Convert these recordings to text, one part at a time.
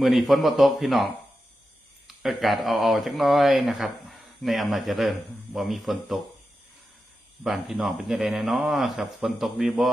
มือนี้ฝนบ่ตกพี่น้องอากาศเอาเอาๆจักน้อยนะครับ ในอำนาจเจริญบ่มีฝนตกบ้านพี่น้องเป็นยังไงแน่เนาะครับฝนตกดีบ่อ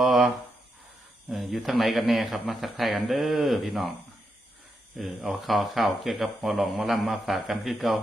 อยู่ทางไหนกันแน่ครับ มาทักทายกันเด้อพี่น้องเออเอาข่าวข่าวเกี่ยวกับมอลองมอลำมาฝากกันคือเก่า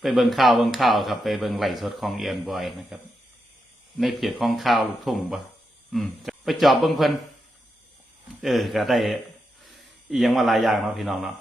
ไปเบิ่งข่าวเบิ่งข่าวครับ ไปเบิ่งไหลสดของเอียนบอยนะครับ ในเพจของข่าวลูกทุ่งบ่อืมไปจอบเบิ่งเพิ่นเออก็ได้ อียังมาหลายอย่างเนาะพี่น้องเนาะ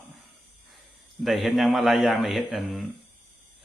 ได้เห็นยังมาหลายอย่างได้เห็นอัน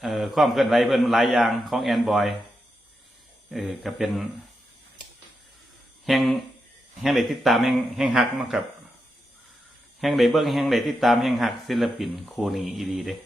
เอ่อความเคลื่อนไหวเพิ่นหลายอย่างของแอนบอยเออก็เป็นแห่งแห่งได้ติดตามแห่งแห่งฮักเนาะครับแห่งได้เบิ่งแห่งได้ติดตามแห่งฮักศิลปินคูนี้อีดีเด้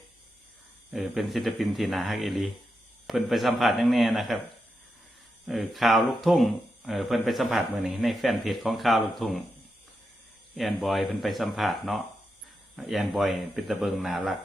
เออเป็นศิลปินที่น่าฮักอีหลีเพิ่นไปสัมภาษณ์ยังแน่นะครับเออข่าวลูกทุ่งเออเพิ่นไปสัมภาษณ์มื้อนี้ในแฟนเพจของข่าวลูกทุ่ง แอนบอยเพิ่นไปสัมภาษณ์เนาะแอนบอยเป็นตะเบิงน่ารัก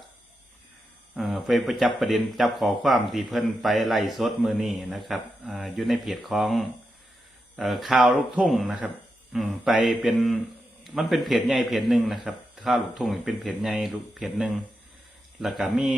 เอ่อไปประจับประเด็นจับขอความที่เพิ่นไปไล่สดมือนี้นะครับออยู่ในเพจของอข่าวลูกทุ่งนะครับ อืมไปเป็นมันเป็นเพจใหญ่เพจหนึ่งนะครับข่าวลูกทุ่งเป็นเพจใหญ่เพจหนึ่งแล้วก็มี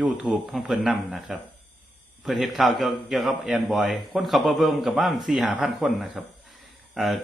ยูทูบของเพิ่นนํนะครับ เพิ่นเฮ็ดข่าวเกี่ยวกับแอนบอยคนเขาเบิ่งกับบ้านสี่หาพันคนนะครับ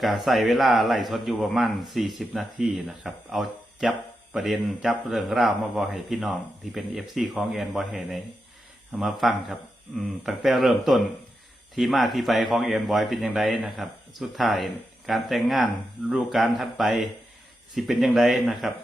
ก็ใส่เวลาไล่สดอยู่ประมาณ 40 นาทีนะครับ เอาจับประเด็นจับเรื่องราวมาบอกให้พี่น้อง ที่เป็น FC ของแอนบอยให้ในมาฟังครับตั้งแต่เริ่มต้นที่มาที่ไปของแอนบอยเป็นอย่างไรนะครับ สุดท้ายการแต่งงานฤดูการถัดไปสิเป็นอย่างไรนะครับ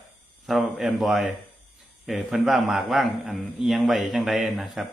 สำหรับแอนบอยเออเพิ่นว่างหมากว่างอันยังไว้จังไดนะครับ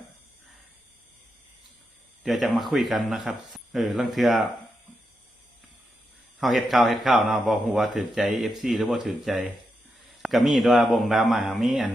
เดี๋ยวจะมาคุยกันนะครับ เออลังเทือาเฮ็ดข่าวเฮ็ดข่าวเนาะบ่ฮู้ว่าถูกใจ FC หรือบ่าถูกใจก็มีด้วยบงดราม่ามีอัน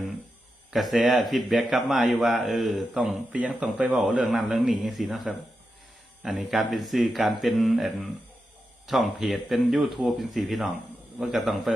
กระแสฟีดแบ็กกลับมาอยู่ว่า เออ ต้องไปยังต้องไปเว้าเรื่องนั้นเรื่องนี้จังซี่เนะครับ อันนี้การเป็นสื่อการเป็นอันช่องเพจเป็น YouTube จังซี่พี่น้องมันก็ต้องไป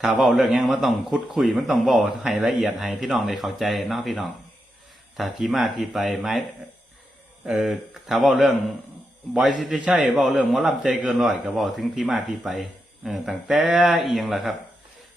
ถ้าเว้าเรื่องยังมันต้องคุดคุยมันต้องเว้าให้ละเอียดให้พี่น้องได้เข้าใจเนาะพี่น้องถ้าที่มาที่ไปไม้เออถ้าเว่าเรื่อง บอยสิทธิชัยเว่าเรื่องหมอลำใจเกินร้อยก็เว่าถึงที่มาที่ไปเออตั้งแต่อีหยังล่ะครับ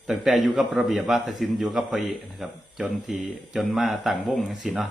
ตั้งแต่อยู่กับระเบียบวัฒนศิลป์อยู่กับพระเอกนะครับ จนที่จนมาตั้งวงจังซี่เนาะ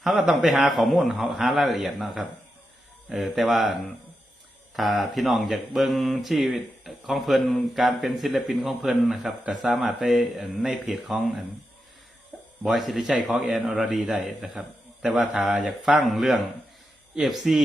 เขาก็ต้องไปหาข้อมูลหารายละเอียดนะครับเออแต่ว่าถ้าพี่น้องอยากเบิ่งชีวิตของเพิ่นการเป็นศิลปินของเพิ่นนะครับก็สามารถไปในเพจของบอยสิริชัยของแอนอรดีได้นะครับ แต่ว่าถ้าอยากฟังเรื่อง เอฟซี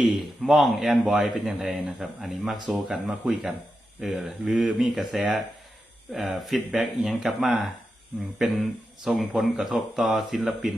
มองแอนบอยเป็นอย่างไรนะครับ อันนี้มักโซกันมาคุยกัน เออหรือมีกระแสฟีดแบ็กอีหยังกลับมาเป็นส่งผลกระทบต่อศิลปิน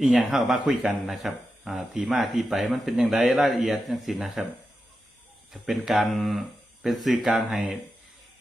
อีหยังเข้ามาคุยกันนะครับทีมาที่ไปมันเป็นอย่างไรรายละเอียดจังสินะครับเป็นการเป็นสื่อกลางให้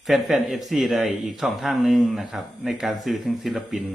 แฟนๆเอฟซีได้อีกช่องทางหนึ่งนะครับ ในการสื่อถึงศิลปิน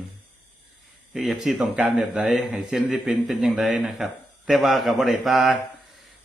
คือเอฟซีต้องการแบบใดให้เส้นที่เป็นเป็นอย่างไรนะครับ แต่ว่ากับบ่ได้ปลา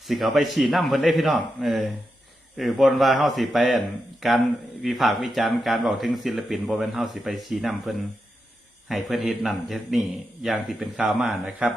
สิเขาไปชี้น้ำเพิ่นได้พี่น้องเออเออบนว่าเฮาสิไปการวิพากษ์วิจารณ์การบอกถึงศิลปินบ่เป็นเฮาสิไปชี้น้ำเพิ่นให้เพิ่นเฮ็ดนั่นเฮ็ดนี่อย่างที่เป็นข่าวมานะครับ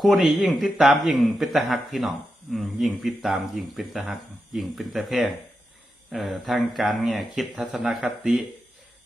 คู่นี้ยิ่งติดตามยิ่งเป็นตะหักพี่น้องอืมยิ่งติดตามยิ่งเป็นตะหัก ยิ่งเป็นตะแพงเอ่อทางการแง่คิดทัศนคติ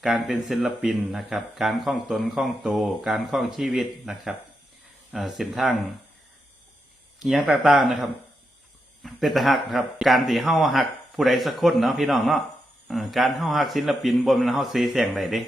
การเป็นศิลปินนะครับ การคล้องตนคล้องโต การคล้องชีวิตนะครับเอ่อเส้นทาง อหย่างต่างๆนะครับ เป็นตะหักครับ การที่เฮาหักผู้ใดสักคนเนาะพี่น้องเนาะการเฮาหักศิลปินบนเฮาเสแสร้งได้เด้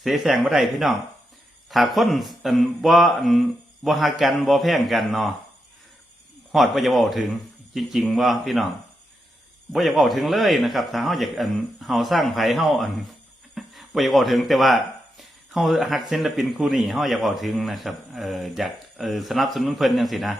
เสแสร้งบ่ได้พี่น้องถ้าคนอันบ่อันบ่หักกันบ่แพงกันเนาะฮอดบ่จะเว้าถึง จริงๆว่าพี่น้องบ่อยากเว้าถึงเลยนะครับ ถ้าเฮาอยากอันเฮาสร้างไผเฮาอันบ่อยากบอกถึงแต่ว่าเฮาฮักศิลปินคู่นี้เฮาอยากบอกถึงนะครับ เอออยากเออสนับสนุนเพิ่นจังซี่นะ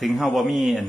ถึงเฮาบ่มีอัน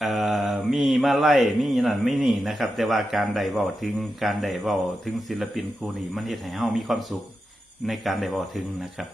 เอ่อมีมาไล่มีนั่นไม่นี่นะครับ แต่ว่าการได้เว้าถึงการได้เว้าถึงศิลปินครูนี้มันเฮ็ดให้เฮามีความสุขในการได้เว้าถึงนะครับ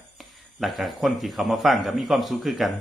แล้วก็คนที่เขามาฟังก็มีความสุขคือกัน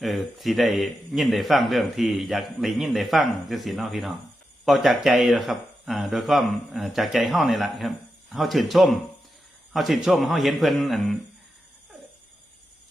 เออที่ได้ยินได้ฟังเรื่องที่อยากได้ยินได้ฟังจังซี่เนาะพี่น้องเอาจากใจนะครับอ่าโดยความจากใจเฮานี่แหละครับเฮาชื่นชมเฮาชื่นชมเฮาเห็นเพิ่นอัน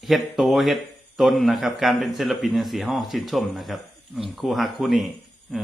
เฮ็ดโตเฮ็ด ตนนะครับ การเป็นศิลปินจังซี่เฮาชื่นชมนะครับคู่ฮักคู่นี้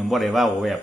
บ่ได้ว้าแบบ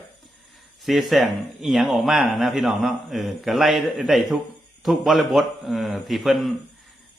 เสียแสงอีหยังออกมานะพี่น้องเนาะเออก็ไล่ได้ทุกทุกบริบทเออที่เพิ่น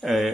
เออ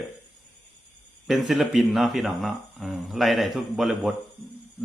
เป็นศิลปินเนาะพี่น้องเนาะเออไล่ได้ทุกบริบท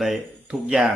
ได้ทุกอย่าง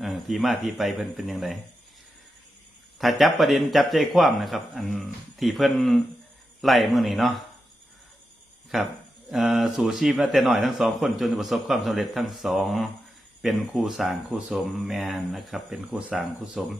เออที่มาที่ไปเพิ่นเป็นยังไงถ้าจับประเด็นจับใจความนะครับ อันที่เพิ่นไล่เมื่อนี้เนาะครับ สู่ชีพมาแต่น้อยทั้งสองคนจนประสบความสำเร็จทั้งสองเป็นคู่สางคู่สมแมนนะครับ เป็นคู่สางคู่สม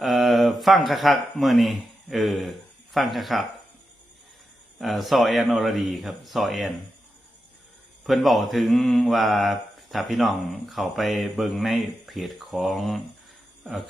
เอ่อฟังคักเมื่อนี้เออฟังคักเอ่อซอแอนอรดีครับซอแอน เพื่อนบอกถึงว่าถ้าพี่น้องเข้าไปเบิ่งในเพจของ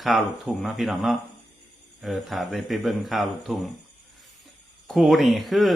ข่าวลูกทุ่งนะพี่น้องเนาะเออถ้าได้ไปเบิ่งข่าวลูกทุ่งครูนี่คือ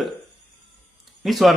มีส่วน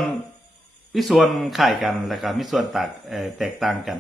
มีส่วนคล้ายกันแล้วก็มีส่วนแตกแตกต่างกัน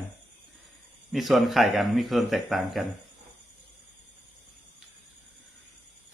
มีส่วนคล้ายกันมีส่วนแตกต่างกัน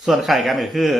ส่วนคล้ายกันก็คือ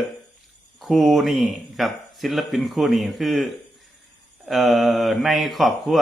ครูนี่กับศิลปินครูนี่คือเอ่อในครอบครัว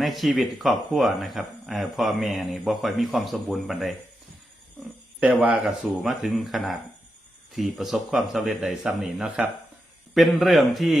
ในชีวิตครอบครัวนะครับพ่อแม่นี่บ่ค่อยมีความสมบูรณ์ปานใดแต่ว่าก็สู่มาถึงขนาดที่ประสบความสำเร็จได้ซ้ำนี้เนะครับ เป็นเรื่องที่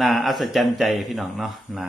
น่าอัศจรรย์ใจพี่น้องเนาะน่า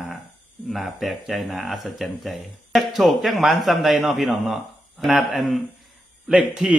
น่าแปลกใจน่าอัศจรรย์ใจแจักโชคจักหมานซ้ำใดเนาะพี่น้องเนาะขนาดอันเลขที่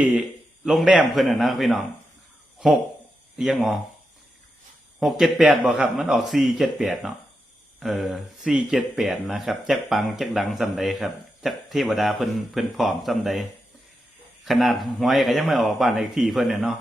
โรงแรมเพิ่นน่ะนะพี่น้องหกยังงอหกเจ็ดแปดบอกครับ มันออกสี่เจ็ดแปดเนาะเออสี่เจ็ดแปดนะครับแจักปังแจักดังซ้ำใดครับแจักเทวดาเพิ่นเพิ่นพร้อมซ้ำใดขนาดหวยก็ยังไม่ออกบ้านเลขที่เพิ่นเนี่ยเนาะ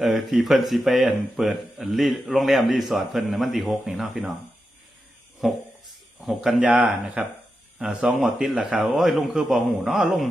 เออที่เพิ่นสิไปอันเปิดอันรีโรงแรมรีสอร์ทเพิ่นน่ะมันที่หกนี่เนาะพี่น้องหกหกกันยานะครับอ่าสองงวดติดราคาโอ้ยลุงคือบ่หูเนาะลุง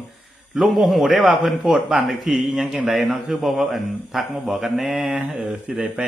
ลุงบ่หูได้ว่าเพิ่นโพดบ้านเลขที่อีหยังจังใดเนาะคือบ่ว่าอันทักมาบอกกันแน่ เออสิได้ไป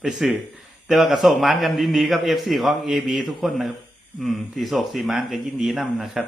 ไปสื่อแต่ว่ากระโศกมานกันยินดีกับเอฟซีของเอบีทุกคนนะครับอืมที่โศกสีมานก็ยินดีนํนะครับ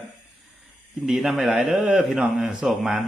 ยินดีนํหลายๆเด้อพี่น้องโศกมาน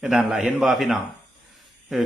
กระดานหลายเห็นบ่พี่น้อง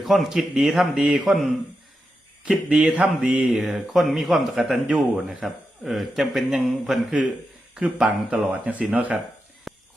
คนคิดดีทำดี คนคิดดีทำดี คนมีความตกตัญญูนะครับ เออจำเป็นยังเพิ่นคือคือปังตลอดจังสิเนาะครับ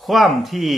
ความที่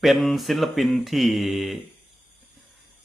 เป็นศิลปินที่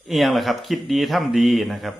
เอียงแหละครับ คิดดีทำดีนะครับ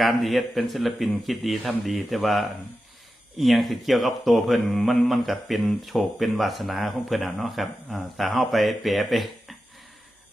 การที่เฮ็ดเป็นศิลปินคิดดีทำดี แต่ว่าเอียงที่เกี่ยวกับตัวเพิ่นมันมันก็เป็นโชคเป็นวาสนาของเพิ่นอะเนาะครับอ่าแต่เฮาไปแปลไป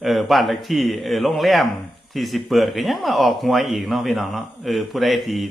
เออบ้านเลขที่เออโรงแรม ที่สิเปิดก็ยังมาออกหวยอีกเนาะพี่น้องเนาะเออผู้ใดที่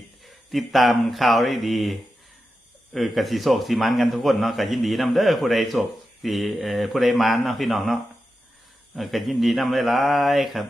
ติดตามข่าวได้ดีเออก็สิโศกสิมันกันทุกคนเนาะก็ยินดีนํเด้อผู้ใดโศกสิเออผู้ใดมันเนาะพี่น้องเนาะเออก็ยินดีนํหลายๆครับ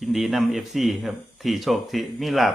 ยินดีนำเอฟซีครับที่โชคที่มีลาบ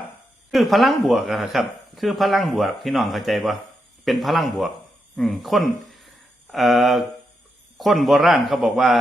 คือพลังบวกอะครับ คือพลังบวกพี่น้องเข้าใจปะเป็นพลังบวก อืมคนเอ่อคนโบราณเขาบอกว่า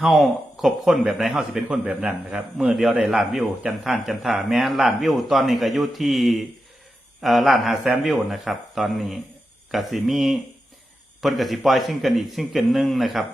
เฮาคบคนแบบไหนเฮาสิเป็นคนแบบนั้นนะครับเมื่อเดียวได้ล้านวิว จันท่านจันท่าแม้ล้านวิว ตอนนี้ก็อยู่ที่เอ่อล้านหาแสนวิวนะครับ ตอนนี้กสิมีเพิ่นกสิปล่อยซิงเกิลอีกซิงเกิลหนึงนะครับ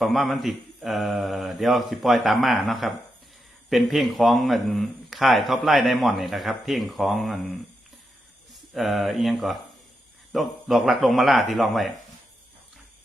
ประมาณมันสิเอ่อเดี๋ยวสิปล่อยตามมาเนาะครับ เป็นเพลงของอันค่ายท็อปไลน์ไดมอนด์นี่นะครับ เพลงของอันเอ่ออียงก่อนดอกดอกหลักลงมาล่าที่รองไว้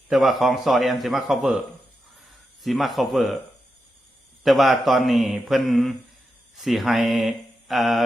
แต่ว่าของซอแอนสิมา cover สิมา cover แต่ว่าตอนนี้เพิ่นสิให้เอ่อ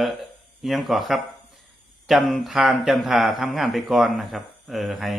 ยังก่อนครับ จันทานจันทาทำงานไปก่อนนะครับ เออให้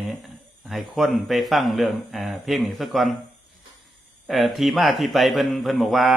ให้คนไปฟังเรื่องเอ่อเพลงนี้ซะก่อนเอ่อทีมาที่ไปเพิ่นเพิ่นบอกว่า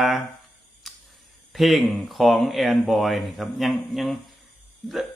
เพลงของแอนบอยนี่ครับ ยังยัง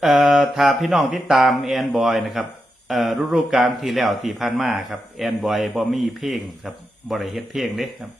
เอ่อถ้าพี่น้องที่ตามแอนบอยนะครับเอ่อฤดูกาลที่แล้วที่ผ่านมาครับแอนบอยบ่มีเพลงครับ บ่ได้เฮ็ดเพลงเด้ครับ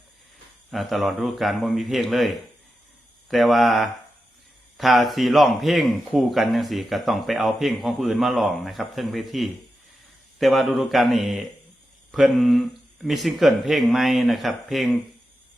ตลอดฤดูกาลบ่มีเพลงเลย แต่ว่าถ้าสีร้องเพลงคู่กันจังซี่ก็ต้องไปเอาเพลงของผู้อื่นมาร้องนะครับเทิงเวทีแต่ว่าฤดูกาลนี้เพิ่นมีซิงเกิลเพลงใหม่นะครับ เพลง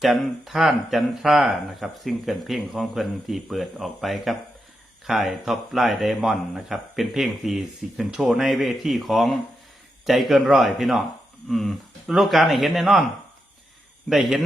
จันท่านจันทรานะครับซิงเกิลเพลงของเพิ่นที่เปิดออกไปครับค่ายท็อปไลน์ไดมอนด์นะครับ เป็นเพลงที่สิขึ้นโชว์ในเวทีของใจเกินร้อยพี่น้องอืม ฤดูกาลไหนเห็นแน่นอน ได้เห็น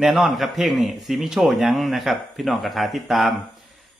แน่นอนครับเพลงนี้สีมิโชยังนะครับ พี่น้องกระทาติดตาม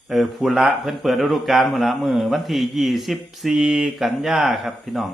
เออภูละเพิ่นเปิดฤดูกาลภูละมือวันที่ยี่สิบสี่กันยาครับ พี่น้อง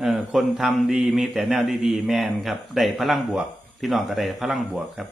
เออคนทำดีมีแต่แนวดีๆ แมนครับได้พลังบวก พี่น้องก็ได้พลังบวกครับ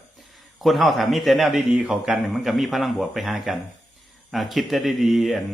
คนเฮาถามมีแต่แนวดีๆเขากันเนี่ยมันก็มีพลังบวกไปหากันอ่าคิดแต่ดีๆอัน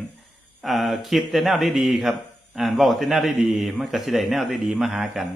อ่าคิดแต่แนวดีๆครับอ่านว้าแต่แนวดีๆมันก็สิได้แนวดีๆมาหากัน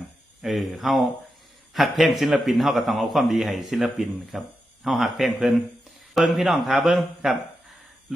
เออเฮาหักเพลงศิลปินเฮาก็ต้องเอาความดีให้ศิลปินครับเฮาหักเพลงเพิ่นเบิ่งพี่น้องท้าเบิ่งครับ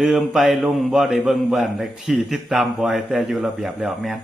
ลืมไปลุงบ่ได้เบิ่งบ้านเลขที่ติดตามบ่อย แต่อยู่ระเบียบแล้วแม่น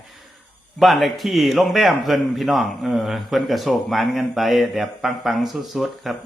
บ้านเลขที่โรงแรมเพิ่นพี่น้องเออเพิ่นก็โชคหมานกันไป แบบปังๆสุดๆครับ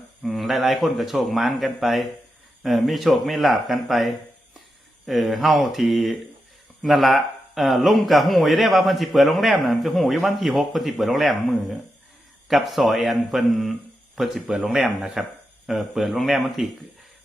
หลายๆคนก็โชคหมานกันไปเออมีโชคไมีลาบกันไป เออเฮาที่นั่นละ ออลุงก็ฮู้อยู่ได้ว่าเพิ่นสิเปิดโรงแรมนั่นก็ฮู้อยู่วันที่6เพิ่นสิเปิดโรงแรมมือกับสอแอนเพิ่นเพิ่นสิเปิดโรงแรมนะครับเออเปิดโรงแรมวันที่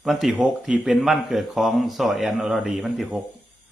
วันที่หกที่เป็นวันเกิดของซอแอนอรดี วันที่หก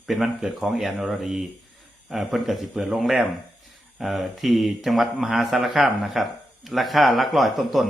เป็นวันเกิดของแอนอรดีเออเพิ่นก็สิเปิดโรงแรมเอ่อที่จังหวัดมหาสารคามนะครับ ราคาลักร้อยต้น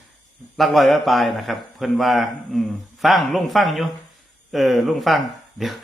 ๆหลักร้อยปลายนะครับ เพิ่นว่า อืมฟังลุงฟังอยู่ เออลุงฟังเดี๋ยว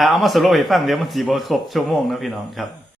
ถ้าเอามาสรุปให้ฟังเดี๋ยวมันสีบ่ครบชั่วโมงนะพี่น้องครับ